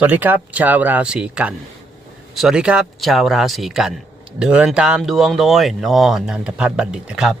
สวัสดีครับ ชาวราศีกัน สวัสดีครับ ชาวราศีกัน เดินตามดวงโดยนอนันทพัฒน์บัณฑิตนะครับ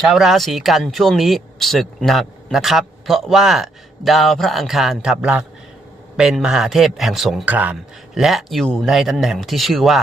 ชาวราศีกันช่วงนี้ศึกหนักนะครับ เพราะว่าดาวพระอังคารทับลักษ์เป็นมหาเทพแห่งสงคราม และอยู่ในตำแหน่งที่ชื่อว่า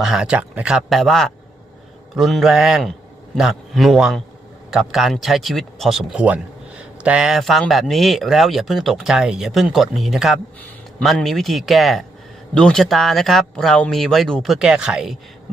มหาจักรนะครับ แปลว่า รุนแรง หนักหน่วงกับการใช้ชีวิตพอสมควร แต่ฟังแบบนี้แล้วอย่าเพิ่งตกใจ อย่าเพิ่งกดหนีนะครับ มันมีวิธีแก้ ดวงชะตานะครับ เรามีไว้ดูเพื่อแก้ไข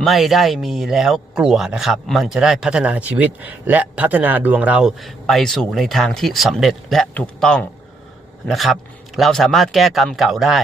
ไม่ได้มีแล้วกลัวนะครับ มันจะได้พัฒนาชีวิต และพัฒนาดวงเราไปสู่ในทางที่สำเร็จและถูกต้องนะครับ เราสามารถแก้กรรมเก่าได้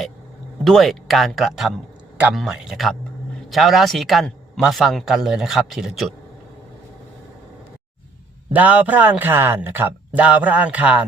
ด้วยการกระทำกรรมใหม่นะครับ ชาวราศีกันมาฟังกันเลยนะครับ ทีละจุด ดาวพระอังคารนะครับดาวพระอังคาร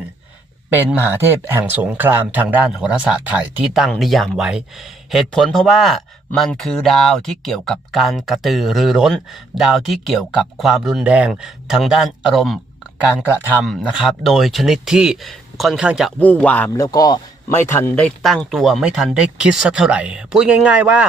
เป็นมหาเทพแห่งสงครามทางด้านโหราศาสตร์ไทยที่ตั้งนิยามไว้ เหตุผลเพราะว่ามันคือดาวที่เกี่ยวกับการกระตือรือร้น ดาวที่เกี่ยวกับความรุนแรง ทางด้านอารมณ์การกระทำนะครับ โดยชนิดที่ค่อนข้างจะวู่วาม แล้วก็ไม่ทันได้ตั้งตัว ไม่ทันได้คิดสักเท่าไหร่ พูดง่าย ๆว่า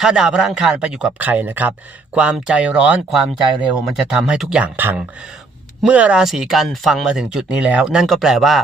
ถ้าดาวพระอังคารไปอยู่กับใครนะครับ ความใจร้อนความใจเร็วมันจะทำให้ทุกอย่างพัง เมื่อราศีกันฟังมาถึงจุดนี้แล้ว นั่นก็แปลว่า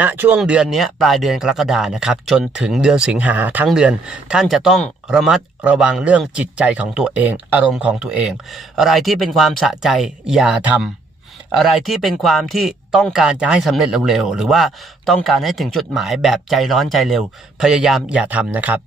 ณช่วงเดือนนี้ปลายเดือนกรกฎานะครับ จนถึงเดือนสิงหาทั้งเดือน ท่านจะต้องระมัดระวังเรื่องจิตใจของตัวเอง อารมณ์ของตัวเอง อะไรที่เป็นความสะใจอย่าทำอะไรที่เป็นความที่ต้องการจะให้สำเร็จเร็วๆหรือว่าต้องการให้ถึงจุดหมายแบบใจร้อนใจเร็ว พยายามอย่าทำนะครับ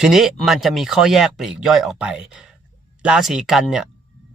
ทีนี้มันจะมีข้อแยกปลีกย่อยออกไป ราศีกันเนี่ย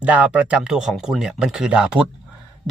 ดาวประจำตัวของคุณเนี่ยมันคือดาวพุธ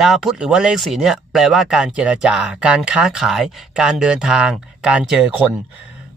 ดาวพุธหรือว่าเลขสีเนี่ยแปลว่าการเจรจา การค้าขาย การเดินทาง การเจอคน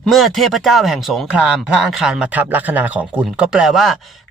เมื่อเทพเจ้าแห่งสงคราม พระอังคารมาทับลัคนาของคุณ ก็แปลว่า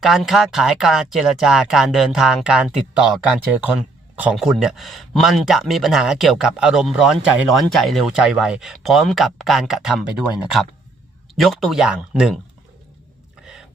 การค้าขายการเจรจา การเดินทาง การติดต่อการเจอคนของคุณเนี่ยมันจะมีปัญหาเกี่ยวกับอารมณ์ร้อนใจร้อนใจเร็วใจไวพร้อมกับการกระทำไปด้วยนะครับ ยกตัวอย่างหนึ่ง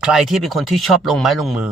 ใครที่เป็นคนที่ชอบลงไม้ลงมือ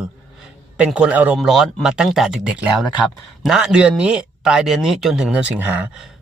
เป็นคนอารมณ์ร้อนมาตั้งแต่เด็กๆแล้วนะครับณเดือนนี้ปลายเดือนนี้จนถึงเดือนสิงหา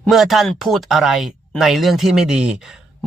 เมื่อท่านพูดอะไรในเรื่องที่ไม่ดี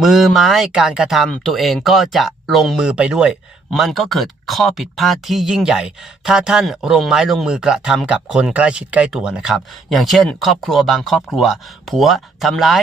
มือไม้การกระทำตัวเองก็จะลงมือไปด้วย มันก็เกิดข้อผิดพลาดที่ยิ่งใหญ่ ถ้าท่านลงไม้ลงมือกระทำกับคนใกล้ชิดใกล้ตัวนะครับ อย่างเช่น ครอบครัวบางครอบครัว ผัวทำร้าย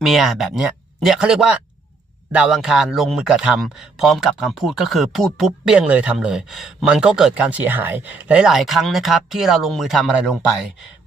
เมียแบบเนี้ยเนี่ยเขาเรียกว่า ดาวอังคารลงมือกระทำพร้อมกับคำพูดก็คือพูดปุ๊บเปี้ยงเลยทำเลย มันก็เกิดการเสียหายหลาย ๆ ครั้งนะครับ ที่เราลงมือทำอะไรลงไป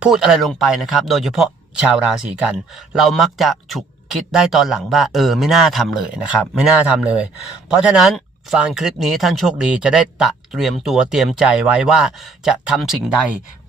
พูดอะไรลงไปนะครับ โดยเฉพาะชาวราศีกัน เรามักจะฉุกคิดได้ตอนหลังว่าเออไม่น่าทำเลยนะครับ ไม่น่าทำเลย เพราะฉะนั้นฟังคลิปนี้ท่านโชคดีจะได้ตะเตรียมตัวเตรียมใจไว้ว่าจะทำสิ่งใด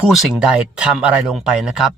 พูดสิ่งใดทำอะไรลงไปนะครับ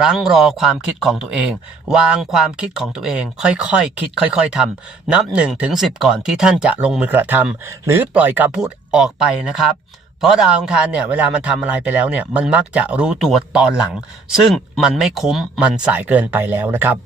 รั้งรอความคิดของตัวเอง วางความคิดของตัวเอง ค่อยๆคคิด ค่อย ๆทำนับ1ถึง10 ก่อนที่ท่านจะลงมือกระทำหรือปล่อยคำพูดออกไปนะครับเพราะดาวอังคารเนี่ยเวลามันทำอะไรไปแล้วเนี่ยมันมักจะรู้ตัวตอนหลัง ซึ่งมันไม่คุ้มมันสายเกินไปแล้วนะครับ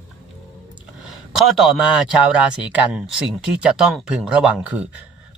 ข้อต่อมาชาวราศีกันสิ่งที่จะต้องพึงระวังคือ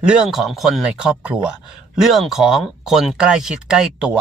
เรื่องของคนในครอบครัว เรื่องของคนใกล้ชิดใกล้ตัว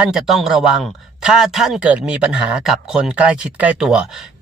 ท่านจะต้องระวัง ถ้าท่านเกิดมีปัญหากับคนใกล้ชิดใกล้ตัว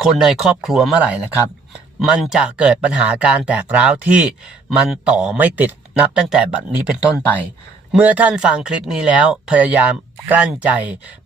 คนในครอบครัวเมื่อไหร่นะครับ มันจะเกิดปัญหาการแตกร้าวที่มันต่อไม่ติดนับตั้งแต่บัดนี้เป็นต้นไป เมื่อท่านฟังคลิปนี้แล้ว พยายามกลั้นใจ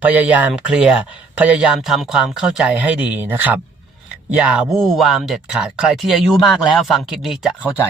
พยายามเคลียร์ พยายามทำความเข้าใจให้ดีนะครับ อย่าวู่วามเด็ดขาด ใครที่อายุมากแล้วฟังคลิปนี้จะเข้าใจ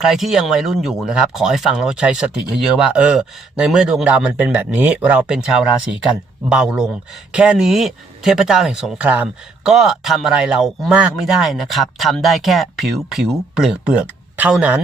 ใครที่ยังวัยรุ่นอยู่นะครับ ขอให้ฟังแล้วใช้สติเยอะๆว่า เออ ในเมื่อดวงดาวมันเป็นแบบนี้ เราเป็นชาวราศีกันเบาลง แค่นี้เทพเจ้าแห่งสงคราม ก็ทำอะไรเรามากไม่ได้นะครับทำได้แค่ผิวผิวเปลือกเปลือกเท่านั้น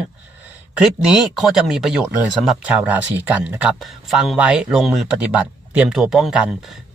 คลิปนี้ก็จะมีประโยชน์เลยสำหรับชาวราศีกันนะครับ ฟังไว้ลงมือปฏิบัติ เตรียมตัวป้องกัน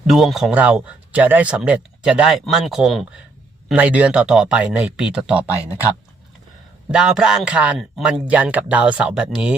ดวงของเราจะได้สำเร็จจะได้มั่นคง ในเดือนต่อๆไปในปีต่อๆไปนะครับ ดาวพระอังคารมันยันกับดาวเสาร์แบบนี้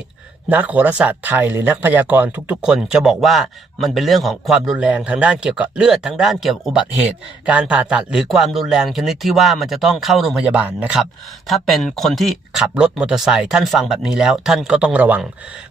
นักโหราศาสตร์ไทยหรือนักพยากรณ์ทุก ๆ คนจะบอกว่ามันเป็นเรื่องของความรุนแรงทางด้านเกี่ยวกับเลือดทางด้านเกี่ยวกับอุบัติเหตุ การผ่าตัดหรือความรุนแรงชนิดที่ว่ามันจะต้องเข้าโรงพยาบาลนะครับ ถ้าเป็นคนที่ขับรถมอเตอร์ไซค์ท่านฟังแบบนี้แล้ว ท่านก็ต้องระวัง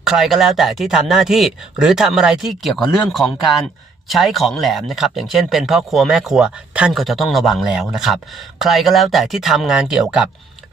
ใครก็แล้วแต่ที่ทำหน้าที่ หรือทำอะไรที่เกี่ยวกับเรื่องของการ ใช้ของแหลมนะครับอย่างเช่นเป็นพ่อครัวแม่ครัวท่านก็จะต้องระวังแล้วนะครับ ใครก็แล้วแต่ที่ทำงานเกี่ยวกับ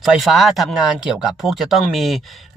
ไฟฟ้าทำงานเกี่ยวกับพวกจะต้องมี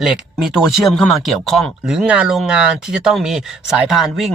เหล็กมีตัวเชื่อมเข้ามาเกี่ยวข้อง หรืองานโรงงานที่จะต้องมีสายพานวิ่ง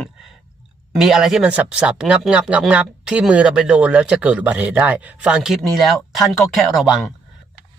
มีอะไรที่มันสับสับงับงับงับงับที่มือเราไปโดนแล้วจะเกิดอุบัติเหตุได้ ฟังคลิปนี้แล้วท่านก็แค่ระวัง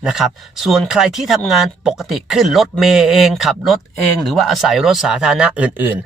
นะครับส่วนใครที่ทำงานปกติขึ้นรถเมย์เองขับรถเอง หรือว่าอาศัยรถสาธารณะอื่น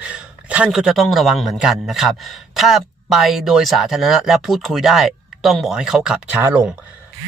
ท่านก็จะต้องระวังเหมือนกันนะครับ ถ้าไปโดยสาธารณะและพูดคุยได้ต้องบอกให้เขาขับช้าลง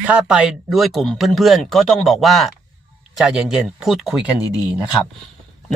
ถ้าไปด้วยกลุ่มเพื่อนๆ ก็ต้องบอกว่าใจเย็นๆ พูดคุยกันดีๆนะครับ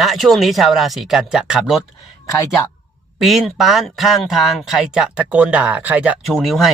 ณช่วงนี้ชาวราศีกันจะขับรถ ใครจะปีนป้านข้างทาง ใครจะตะโกนด่า ใครจะชูนิ้วให้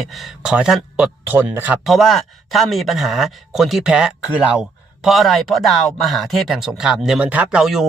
ขอให้ท่านอดทนนะครับ เพราะว่าถ้ามีปัญหาคนที่แพ้คือเรา เพราะอะไรเพราะดาวมหาเทพแห่งสงครามเนี่ยมันทับเราอยู่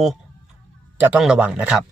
จะต้องระวังนะครับ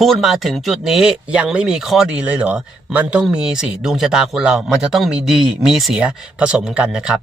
พูดมาถึงจุดนี้ยังไม่มีข้อดีเลยเหรอ มันต้องมีสิดวงชะตาคนเรา มันจะต้องมีดีมีเสียผสมกันนะครับ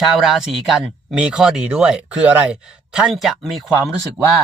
ชาวราศีกันมีข้อดีด้วย คืออะไร ท่านจะมีความรู้สึกว่า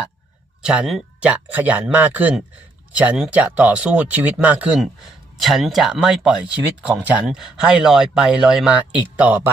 ฉันจะขยันมากขึ้น ฉันจะต่อสู้ชีวิตมากขึ้น ฉันจะไม่ปล่อยชีวิตของฉันให้ลอยไปลอยมาอีกต่อไป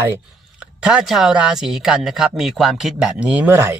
ถ้าชาวราศีกันนะครับมีความคิดแบบนี้เมื่อไหร่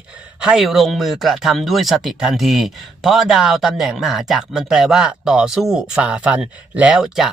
ให้ลงมือกระทำด้วยสติทันที เพราะดาวตำแหน่งมหาจักรมันแปลว่าต่อสู้ฝ่าฟัน แล้วจะ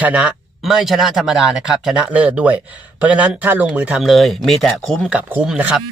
ชนะไม่ชนะธรรมดานะครับ ชนะเลิศด้วย เพราะฉะนั้นถ้าลงมือทำเลย มีแต่คุ้มกับคุ้มนะครับ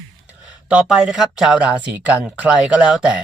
ต่อไปนะครับ ชาวราศีกันใครก็แล้วแต่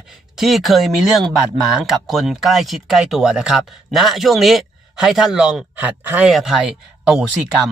ที่เคยมีเรื่องบาดหมางกับคนใกล้ชิดใกล้ตัวนะครับณนะช่วงนี้ให้ท่านลองหัดให้อภัยอโหสิกรรม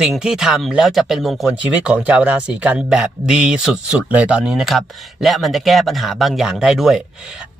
สิ่งที่ทำแล้วจะเป็นมงคลชีวิตของชาวราศีกันแบบดีสุดๆเลยตอนนี้นะครับ และมันจะแก้ปัญหาบางอย่างได้ด้วย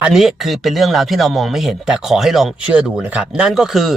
อันนี้คือเป็นเรื่องราวที่เรามองไม่เห็น แต่ขอให้ลองเชื่อดูนะครับ นั่นก็คือ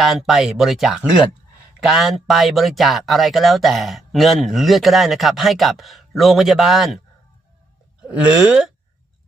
การไปบริจาคเลือด การไปบริจาคอะไรก็แล้วแต่เงินเลือดก็ได้นะครับ ให้กับโรงพยาบาล หรือ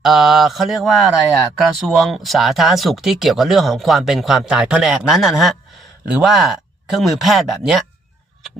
เออเขาเรียกว่าอะไรอะกระทรวงสาธารณสุขที่เกี่ยวกับเรื่องของความเป็นความตายแผนกนั้นนะฮะหรือว่าเครื่องมือแพทย์แบบเนี้ย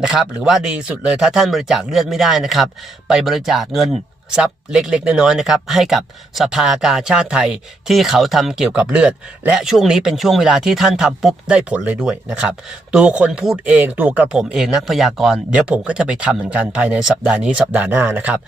นะครับหรือว่าดีสุดเลยถ้าท่านบริจาคเลือดไม่ได้นะครับ ไปบริจาคเงินทรัพย์เล็ก ๆ น้อยๆนะครับ ให้กับสภากาชาติไทยที่เขาทำเกี่ยวกับเลือด และช่วงนี้เป็นช่วงเวลาที่ท่านทำปุ๊บได้ผลเลยด้วยนะครับ ตัวคนพูดเองตัวกระผมเองนักพยากรณ์เดี๋ยวผมก็จะไปทำเหมือนกันภายในสัปดาห์นี้สัปดาห์หน้านะครับ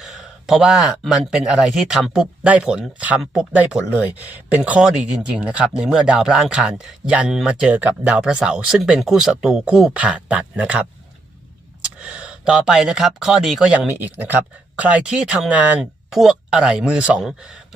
เพราะว่ามันเป็นอะไรที่ทำปุ๊บได้ผลทำปุ๊บได้ผลเลย เป็นข้อดีจริง ๆ นะครับ ในเมื่อดาวพระอังคารยันมาเจอกับดาวพระเสาร์ซึ่งเป็นคู่ศัตรูคู่ผ่าตัดนะครับ ต่อไปนะครับข้อดีก็ยังมีอีกนะครับ ใครที่ทำงานพวกอะไรมือสอง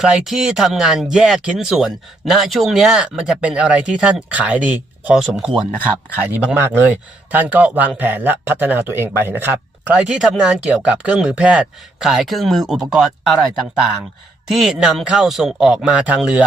ใครที่ทำงานแยกชิ้นส่วนณช่วงนี้มันจะเป็นอะไรที่ท่านขายดีพอสมควรนะครับ ขายดีมากๆเลย ท่านก็วางแผนและพัฒนาตัวเองไปนะครับ ใครที่ทำงานเกี่ยวกับเครื่องมือแพทย์ ขายเครื่องมืออุปกรณ์อะไรต่างๆ ที่นำเข้าส่งออกมาทางเรือ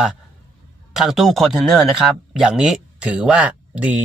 ทางตู้คอนเทนเนอร์นะครับ อย่างนี้ถือว่าดี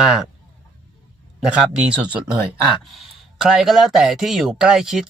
มากๆนะครับ ดีสุดๆเลยอะ ใครก็แล้วแต่ที่อยู่ใกล้ชิด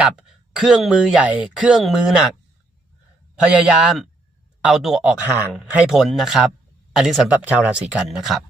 กับเครื่องมือใหญ่ เครื่องมือหนัก พยายามเอาตัวออกห่างให้พ้นนะครับ อันนี้สำหรับชาวราศีกันนะครับ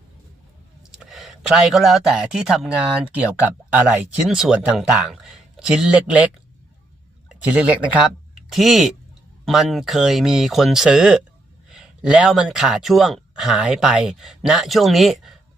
ใครก็แล้วแต่ที่ทำงานเกี่ยวกับอะไรชิ้นส่วนต่างๆ ชิ้นเล็กๆ ชิ้นเล็กๆนะครับ ที่มันเคยมีคนซื้อ แล้วมันขาดช่วงหายไปณนะช่วงนี้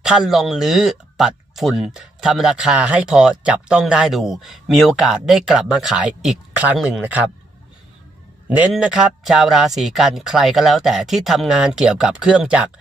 ท่านลองลื้อปัด ฝุ่นทำราคาให้พอจับต้องได้ดู มีโอกาสได้กลับมาขายอีกครั้งหนึ่งนะครับ เน้นนะครับ ชาวราศีกันใครก็แล้วแต่ที่ทำงานเกี่ยวกับเครื่องจักร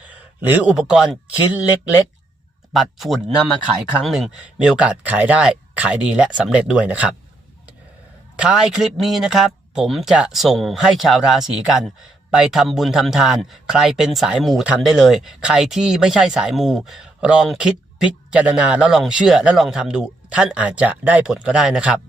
หรืออุปกรณ์ชิ้นเล็กๆ ปัดฝุ่นนำมาขายครั้งหนึ่ง มีโอกาสขายได้ขายดีและสำเร็จด้วยนะครับ ท้ายคลิปนี้นะครับ ผมจะส่งให้ชาวราศีกันไปทำบุญทำทาน ใครเป็นสายมูทำได้เลย ใครที่ไม่ใช่สายมู ลองคิด พิจารณาแล้วลองเชื่อแล้วลองทำดู ท่านอาจจะได้ผลก็ได้นะครับ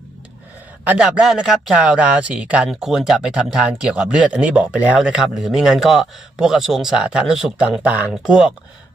อันดับแรกนะครับ ชาวราศีกันควรจะไปทำทานเกี่ยวกับเลือด อันนี้บอกไปแล้วนะครับ หรือไม่งั้นก็พวกกระทรวงสาธารณสุขต่างๆ พวก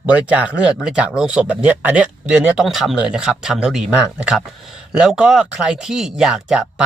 บริจาคเลือดบริจาคโลงศพแบบเนี้ยอันเนี้ยเดือนนี้ต้องทำเลยนะครับทำแล้วดีมากนะครับ แล้วก็ใครที่อยากจะไป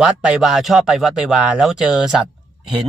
วัดไปวาชอบไปวัดไปวา แล้วเจอสัตว์เห็น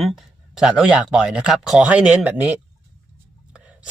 สัตว์แล้วอยากปล่อยนะครับ ขอให้เน้นแบบนี้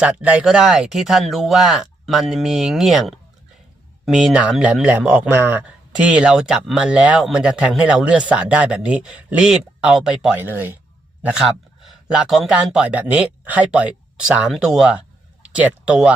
สัตว์ใดก็ได้ที่ท่านรู้ว่า มันมีเงี้ยง มีหนามแหลมๆออกมา ที่เราจับมันแล้วมันจะแทงให้เราเลือดสาดได้แบบนี้ รีบเอาไปปล่อยเลยนะครับ หลักของการปล่อยแบบนี้ให้ปล่อย 3 ตัว 7 ตัว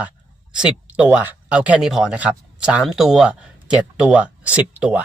10 ตัว เอาแค่นี้พอนะครับ 3 ตัว 7 ตัว 10 ตัว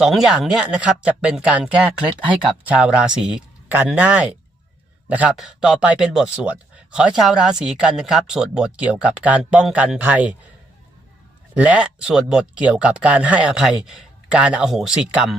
สองอย่างเนี้ยนะครับจะเป็นการแก้เคล็ดให้กับชาวราศีกันได้นะครับ ต่อไปเป็นบทสวด ขอให้ชาวราศีกันนะครับ สวดบทเกี่ยวกับการป้องกันภัย และสวดบทเกี่ยวกับการให้อภัย การอโหสิกรรม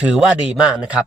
ถือว่าดีมากนะครับ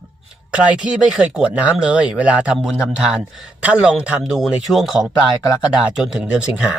ใครที่ไม่เคยกวดน้ำเลย เวลาทำบุญทำทาน ท่านลองทำดูในช่วงของปลายกรกฎาจนถึงเดือนสิงหา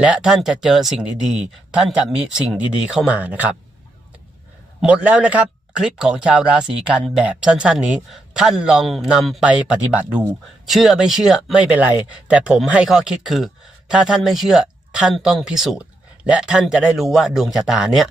และท่านจะเจอสิ่งดีๆ ท่านจะมีสิ่งดีๆ เข้ามานะครับ หมดแล้วนะครับ คลิปของชาวราศีกันแบบสั้น ๆ นี้ ท่านลองนำไปปฏิบัติดู เชื่อไม่เชื่อไม่เป็นไร แต่ผมให้ข้อคิดคือ ถ้าท่านไม่เชื่อท่านต้องพิสูจน์ และท่านจะได้รู้ว่าดวงชะตาเนี่ย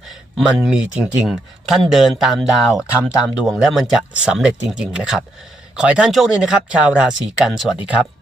มันมีจริง ๆ ท่านเดินตามดาวทำตามดวงและมันจะสำเร็จจริง ๆ นะครับ ขอให้ท่านโชคดีนะครับ ชาวราศีกันสวัสดีครับ